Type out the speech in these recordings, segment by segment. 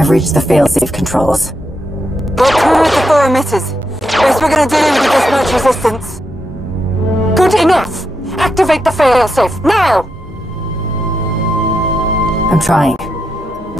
I've reached the failsafe controls. Through with the four emitters. Best we're gonna do with this much resistance. Good enough! Activate the failsafe, now! I'm trying.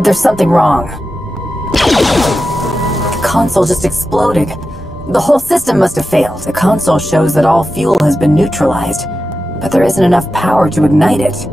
There's something wrong. The console just exploded. The whole system must have failed. The console shows that all fuel has been neutralized, but there isn't enough power to ignite it.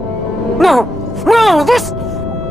No! No! This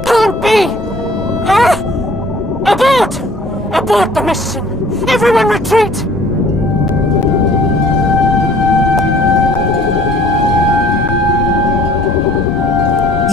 can't be! Ah! Abort! Abort the mission! Everyone retreat!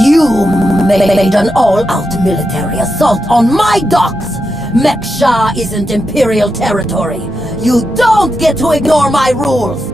You made an all-out military assault on my docks! Mek-Sha isn't Imperial territory. You don't get to ignore my rules!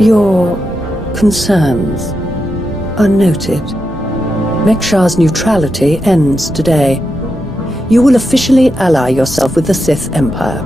Your concerns are noted. Mek-Sha's neutrality ends today. You will officially ally yourself with the Sith Empire.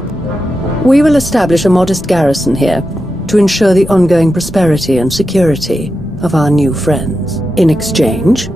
We will establish a modest garrison here to ensure the ongoing prosperity and security of our new friends. In exchange,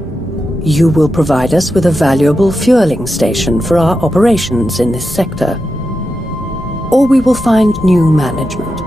you will provide us with a valuable fueling station for our operations in this sector. Or we will find new management.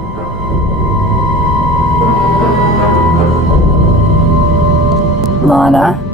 Lana.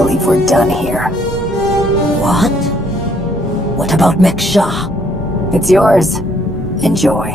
Believe we're done here. What? What about Mek-Sha? It's yours. Enjoy.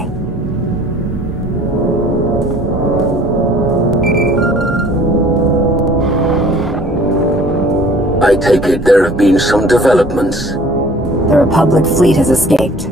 I take it there have been some developments. The Republic fleet has escaped.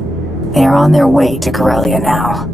They are on their way to Corellia now.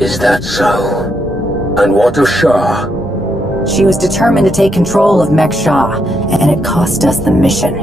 Is that so? And what of Shaar? She was determined to take control of Mek-Sha, and it cost us the mission.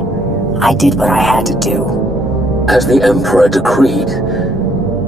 I did what I had to do. As the Emperor decreed,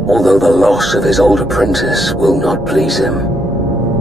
although the loss of his old apprentice will not please him.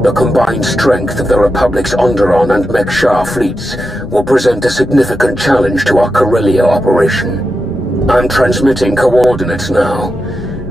The combined strength of the Republic's Onderon and Mek-Sha fleets will present a significant challenge to our Corellia operation. I'm transmitting coordinates now.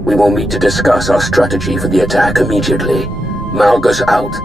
We will meet to discuss our strategy for the attack immediately. Malgus out.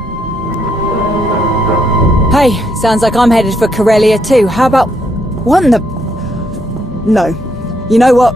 Hey, sounds like I'm headed for Corellia too. How about... What in the... No. You know what?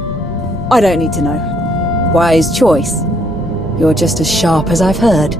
I don't need to know. Wise choice. You're just as sharp as I've heard.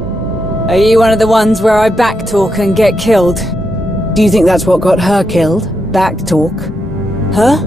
Are you one of the ones where I backtalk and get killed? Do you think that's what got her killed? Backtalk? Her?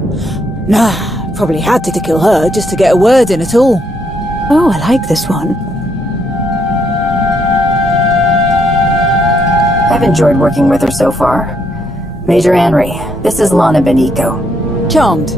Nah, probably had to, to kill her just to get a word in at all. Oh, I like this one. I've enjoyed working with her so far. Major Anri, this is Lana Beniko. Charmed.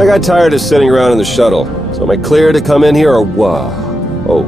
I got tired of sitting around in the shuttle, so am I clear to come in here or what? Oh.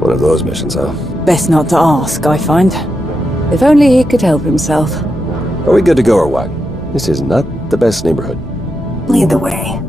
One of those missions, huh? Best not to ask, I find. If only he could help himself. Are we good to go or what? This is not the best neighborhood. Lead the way.